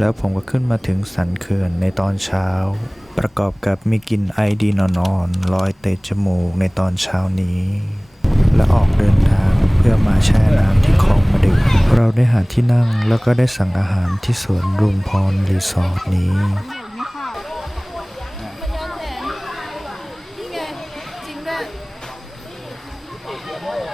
แล้วผมก็ขึ้นมาถึงสันเขื่อนในตอนเช้า ประกอบกับมีกลิ่นไอดีนอนๆลอยเตะจมูกในตอนเช้านี้ และออกเดินทางเพื่อมาแช่น้ำที่คลองมาดื่มเราได้หาที่นั่งแล้วก็ได้สั่งอาหารที่สวนรุมพรรีสอร์ทนี้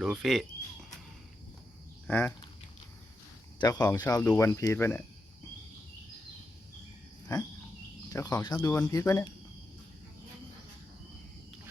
ลูฟี่ ฮะ เจ้าของชอบดูวันพีชปะเนี่ย ฮะ เจ้าของชอบดูวันพีชปะเนี่ย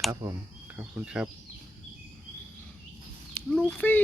ครับผม ขอบคุณครับ ลูฟี่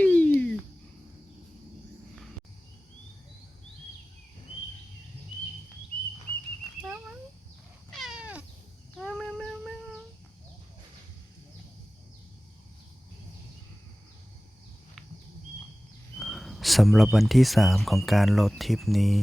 สำหรับวันที่ 3 ของการโรดทริปนี้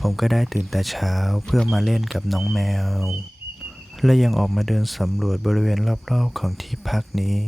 ผมก็ได้ตื่นแต่เช้าเพื่อมาเล่นกับน้องแมว และยังออกมาเดินสำรวจบริเวณรอบๆของที่พักนี้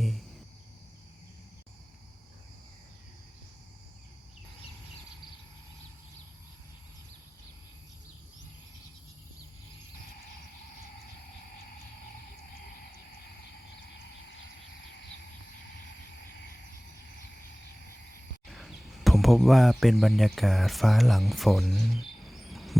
พบว่าเป็นบรรยากาศฟ้าหลังฝน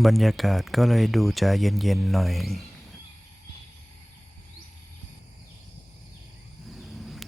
บรรยากาศก็เลยดูจะเย็นๆหน่อย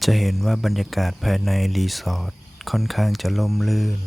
จะเห็นว่าบรรยากาศภายในรีสอร์ทค่อนข้างจะล่มลื่น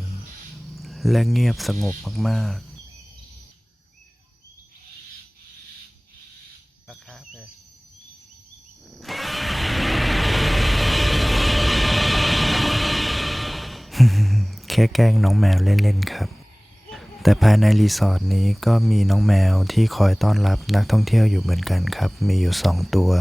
และเงียบสงบมากๆ ค่แกล้งน้องแมวเล่นๆครับ แต่ภายในรีสอร์ทนี้ก็มีน้องแมวที่คอยต้อนรับนักท่องเที่ยวอยู่เหมือนกันครับ มีอยู่สองตัว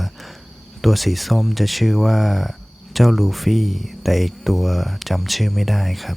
ตัวสีส้มจะชื่อว่าเจ้าลูฟี่ แต่อีกตัวจำชื่อไม่ได้ครับ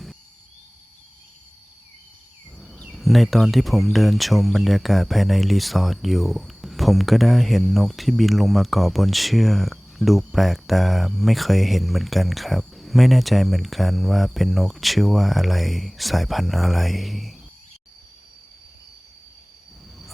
ในตอนที่ผมเดินชมบรรยากาศภายในรีสอร์ทอยู่ ผมก็ได้เห็นนกที่บินลงมาเกาะบนเชือกดูแปลกตาไม่เคยเห็นเหมือนกันครับ ไม่แน่ใจเหมือนกันว่าเป็นนกชื่อว่าอะไรสายพันธุ์อะไร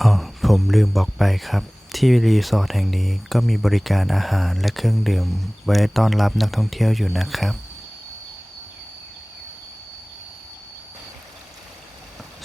อ๋อผมลืมบอกไปครับ ที่รีสอร์ทแห่งนี้ก็มีบริการอาหารและเครื่องดื่ม ไว้ต้อนรับนักท่องเที่ยวอยู่นะครับ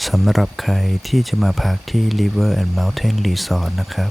สำหรับใครที่จะมาพักที่ River and Mountain Resort นะครับ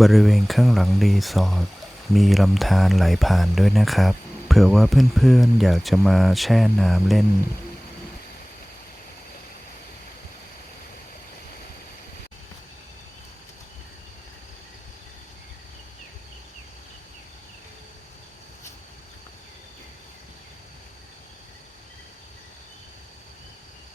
บริเวณข้างหลังรีสอร์ทมีลำธารไหลผ่านด้วยนะครับ ผื่อว่าเพื่อนๆอยากจะมาแช่น้ำเล่น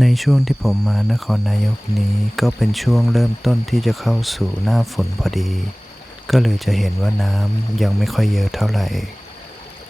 ในช่วงที่ผมมานครนายกนี้ก็เป็นช่วงเริ่มต้นที่จะเข้าสู่หน้าฝนพอดี ก็เลยจะเห็นว่าน้ำยังไม่ค่อยเยอะเท่าไหร่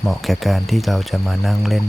เหมาะแก่การที่เราจะมานั่งเล่น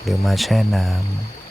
หรือมาแช่น้ำ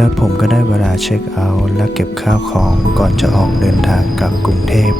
และผมก็ได้เวลาเช็คเอาท์และเก็บข้าวของก่อนจะออกเดินทางกลับกรุงเทพ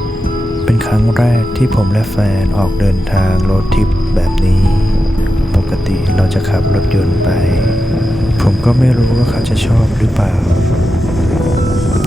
เป็นครั้งแรกที่ผมและแฟนออกเดินทางรดทริปแบบนี้ ปกติเราจะขับรถยนต์ไป ผมก็ไม่รู้ว่าเขาจะชอบหรือเปล่า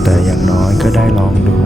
แต่อย่างน้อยก็ได้ลองดู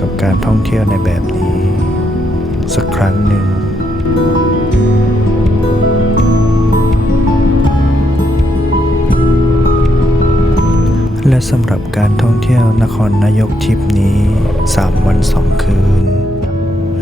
กับการท่องเที่ยวในแบบนี้ สักครั้งหนึ่ง และสำหรับการท่องเที่ยวนครนายกทริปนี้ 3 วัน 2 คืน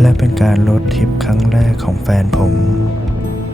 และเป็นการลดทริปครั้งแรกของแฟนผม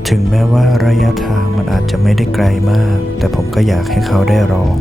ถึงแม้ว่าระยะทางมันอาจจะไม่ได้ไกลมาก แต่ผมก็อยากให้เขาได้ลอง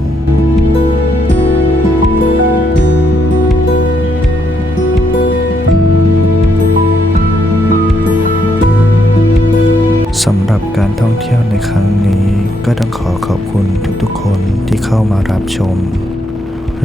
สำหรับการท่องเที่ยวในครั้งนี้ ก็ต้องขอขอบคุณทุกๆคนที่เข้ามารับชม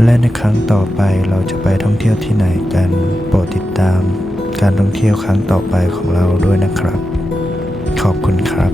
และในครั้งต่อไปเราจะไปท่องเที่ยวที่ไหนกัน โปรดติดตาม การท่องเที่ยวครั้งต่อไปของเราด้วยนะครับ ขอบคุณครับ